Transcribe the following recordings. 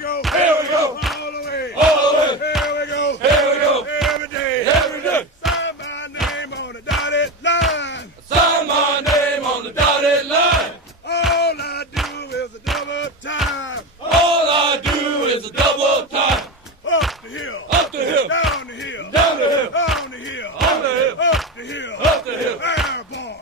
go. Here we go. All the way. All the way. Here we go. Here we go. Every day. Every day. Sign my name on the dotted line. Sign my name on the dotted line. All I do is a double time. All I do is a double time. Up the hill. Up the hill. Down the hill. Down the hill. On the hill. on the hill. Up the hill. Up the hill. Airborne.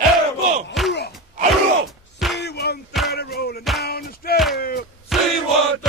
Airborne. Hurrah, hurrah. C-130 rolling down the strip. C-130.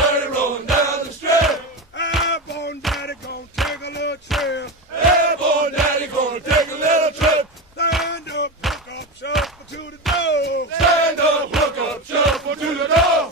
to the door.